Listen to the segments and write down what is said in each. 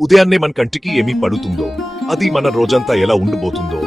ఉదయాన్నే మన కంటికి ఏమి పడుతుందో అది మన రోజంతా ఎలా ఉండబోతుందో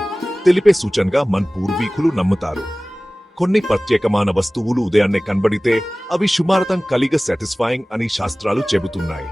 తెలిపే సూచనగా మన పూర్వీకులు నమ్ముతారు. కొన్ని ప్రత్యేకమైన వస్తువులు ఉదయాన్నే కనబడితే అవి సుమారతం కలిగ సాటిస్ఫైయింగ్ అని శాస్త్రాలు చెబుతున్నాయి.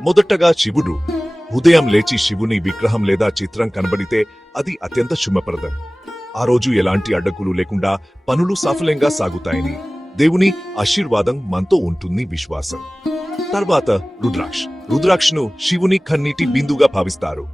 మొదటగా శివుడు ఉదయం లేచి శివుని విగ్రహం లేదా చిత్రం కనబడితే అది అత్యంత శుభప్రదం. ఆ రోజు ఎలాంటి అడ్డకులు లేకుండా పనులు సఫలంగా సాగుతాయని దేవుని ఆశీర్వాదం మనతో ఉంటుంది విశ్వాసం. తర్వాత రుద్రాక్ష. రుద్రాక్షను శివుని కన్నీటి బిందుగా భావిస్తారు.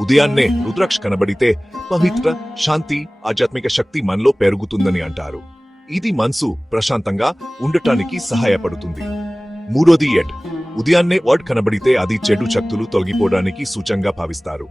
ఉదయాన్నే రుద్రాక్ష కనబడితే పవిత్ర శాంతి ఆధ్యాత్మిక శక్తి మనలో పెరుగుతుందని అంటారు. ఇది మనసు ప్రశాంతంగా ఉండటానికి సహాయపడుతుంది. మూడోది ఎడ్ ఉదయాన్నే వర్డ్ కనబడితే అది చెడు శక్తులు తొలగిపోవడానికి సూచంగా భావిస్తారు.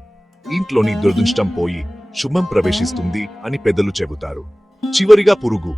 ఇంట్లోని దురదృష్టం పోయి శుభం ప్రవేశిస్తుంది అని పెద్దలు చెబుతారు. చివరిగా పురుగు.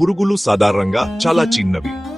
పురుగులు సాధారణంగా చాలా చిన్నవి.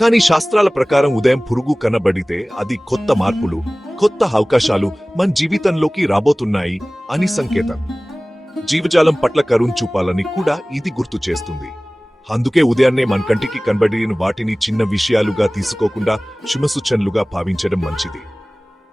కానీ శాస్త్రాల ప్రకారం ఉదయం పురుగు కనబడితే అది కొత్త మార్పులు కొత్త అవకాశాలు మన జీవితంలోకి రాబోతున్నాయి అని సంకేతం. జీవజాలం పట్ల కరుణ్ చూపాలని కూడా ఇది గుర్తు చేస్తుంది. అందుకే ఉదయాన్నే మన కంటికి కనబడిన వాటిని చిన్న విషయాలుగా తీసుకోకుండా శుభసూచనలుగా భావించడం మంచిది.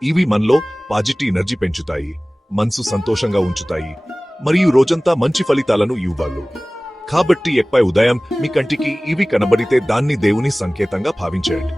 ఇవి మనలో పాజిటివ్ ఎనర్జీ పెంచుతాయి మనసు సంతోషంగా ఉంచుతాయి మరియు రోజంతా మంచి ఫలితాలను ఇవ్వాలి కాబట్టి ఎక్కువ ఉదయం మీ కంటికి ఇవి కనబడితే దాన్ని దేవుని సంకేతంగా భావించండి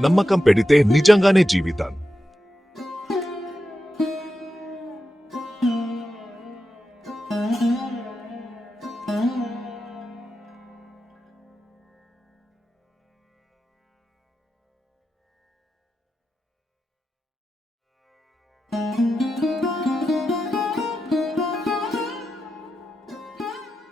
నమ్మకం పెడితే నిజంగానే జీవితాన్ని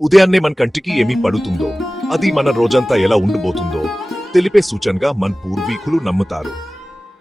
ఉదయాన్నే మన కంటికి ఏమి పడుతుందో అది మన రోజంతా ఎలా ఉండబోతుందో తెలిపే సూచనగా మన పూర్వీకులు నమ్ముతారు.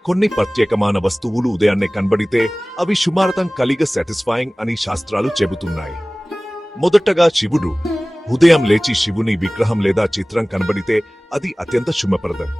కొన్ని ప్రత్యేకమైన వస్తువులు ఉదయాన్నే కనబడితే అవి సుమారతం కలిగ సాటిస్ఫైయింగ్ అని శాస్త్రాలు చెబుతున్నాయి. మొదటగా శివుడు ఉదయం లేచి శివుని విగ్రహం లేదా చిత్రం కనబడితే అది అత్యంత శుభప్రదం.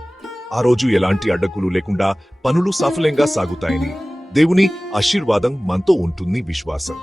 ఆ రోజు ఎలాంటి అడ్డకులు లేకుండా పనులు సఫలంగా సాగుతాయని దేవుని ఆశీర్వాదం మనతో ఉంటుంది విశ్వాసం.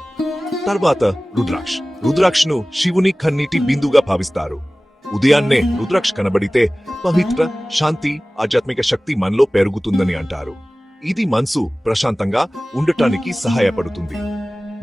తర్వాత రుద్రాక్ష్. రుద్రాక్ష్ను శివుని కన్నీటి బిందుగా భావిస్తారు. ఉదయాన్నే రుద్రాక్ష కనబడితే పవిత్ర శాంతి ఆధ్యాత్మిక శక్తి మనలో పెరుగుతుందని అంటారు. ఇది మనసు ప్రశాంతంగా ఉండటానికి సహాయపడుతుంది.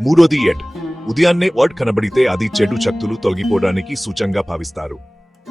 మూడోది ఎడ్. ఉదయాన్నే వర్డ్ కనబడితే అది చెడు శక్తులు తొలగిపోవడానికి సూచంగా భావిస్తారు.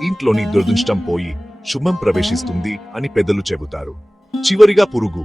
ఇంట్లోని దురదృష్టం పోయి శుభం ప్రవేశిస్తుంది అని పెద్దలు చెబుతారు. చివరిగా పురుగు.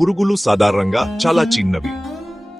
పురుగులు సాధారణంగా చాలా చిన్నవి.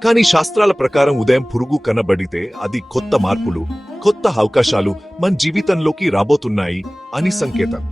కానీ శాస్త్రాల ప్రకారం ఉదయం పురుగు కనబడితే అది కొత్త మార్పులు కొత్త అవకాశాలు మన జీవితంలోకి రాబోతున్నాయి అని సంకేతం.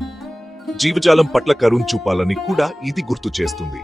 జీవజాలం పట్ల కరుణ్ చూపాలని కూడా ఇది గుర్తు చేస్తుంది.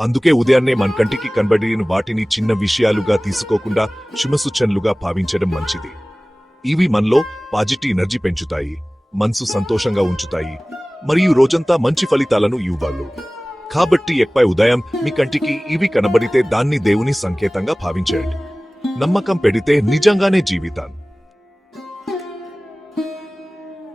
అందుకే ఉదయాన్నే మన కంటికి కనబడిన వాటిని చిన్న విషయాలుగా తీసుకోకుండా శుభసూచనలుగా భావించడం మంచిది. ఇవి మనలో పాజిటివ్ ఎనర్జీ పెంచుతాయి మనసు సంతోషంగా ఉంచుతాయి మరియు రోజంతా మంచి ఫలితాలను ఇవ్వాలి కాబట్టి ఎక్కువ ఉదయం మీ కంటికి ఇవి కనబడితే దాన్ని దేవుని సంకేతంగా భావించండి నమ్మకం పెడితే నిజంగానే జీవితాన్ని.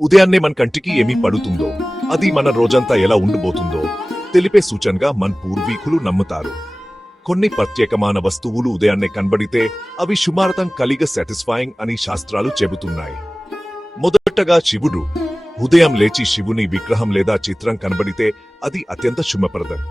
ఉదయాన్నే మన కంటికి ఏమి పడుతుందో అది మన రోజంతా ఎలా ఉండబోతుందో తెలిపే సూచనగా మన పూర్వీకులు నమ్ముతారు. కొన్ని ప్రత్యేకమైన వస్తువులు ఉదయాన్నే కనబడితే అవి సుమారతం కలిగ సాటిస్ఫైయింగ్ అని శాస్త్రాలు చెబుతున్నాయి. మొదటగా శివుడు ఉదయం లేచి శివుని విగ్రహం లేదా చిత్రం కనబడితే అది అత్యంత శుభప్రదం.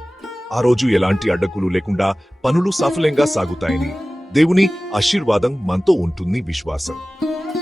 ఆ రోజు ఎలాంటి అడ్డకులు లేకుండా పనులు సఫలంగా సాగుతాయని దేవుని ఆశీర్వాదం మనతో ఉంటుంది విశ్వాసం.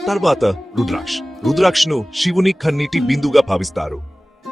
తర్వాత రుద్రాక్ష. రుద్రాక్షను శివుని కన్నీటి బిందుగా భావిస్తారు.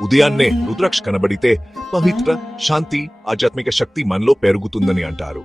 ఉదయాన్నే రుద్రాక్ష కనబడితే పవిత్ర శాంతి ఆధ్యాత్మిక శక్తి మనలో పెరుగుతుందని అంటారు.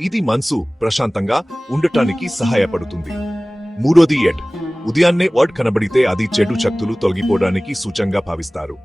ఇది మనసు ప్రశాంతంగా ఉండటానికి సహాయపడుతుంది. మూడోది ఎడ్. ఉదయాన్నే వర్డ్ కనబడితే అది చెడు శక్తులు తొలగిపోవడానికి సూచంగా భావిస్తారు.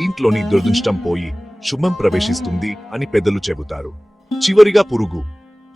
ఇంట్లోని దురదృష్టం పోయి శుభం ప్రవేశిస్తుంది అని పెద్దలు చెబుతారు. చివరిగా పురుగు.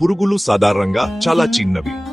పురుగులు సాధారణంగా చాలా చిన్నవి.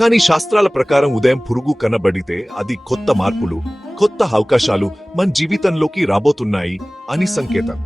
కానీ శాస్త్రాల ప్రకారం ఉదయం పురుగు కనబడితే అది కొత్త మార్పులు కొత్త అవకాశాలు మన జీవితంలోకి రాబోతున్నాయి అని సంకేతం.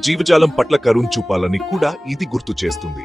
జీవజాలం పట్ల కరుణ్ చూపాలని కూడా ఇది గుర్తు చేస్తుంది.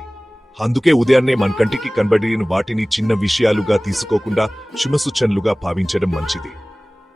అందుకే ఉదయాన్నే మన కంటికి కనబడిన వాటిని చిన్న విషయాలుగా తీసుకోకుండా శుభసూచనలుగా భావించడం మంచిది.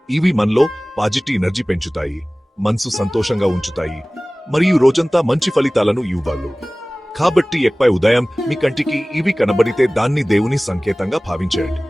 ఇవి మనలో పాజిటివ్ ఎనర్జీ పెంచుతాయి మనసు సంతోషంగా ఉంచుతాయి మరియు రోజంతా మంచి ఫలితాలను ఇవ్వాలి. కాబట్టి ఎప్పై ఉదయం మీ కంటికి ఇవి కనబడితే దాన్ని దేవుని సంకేతంగా భావించేయండి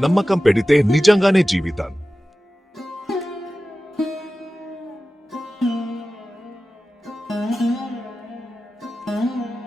నమ్మకం పెడితే నిజంగానే జీవితాన్ని Mm-hmm.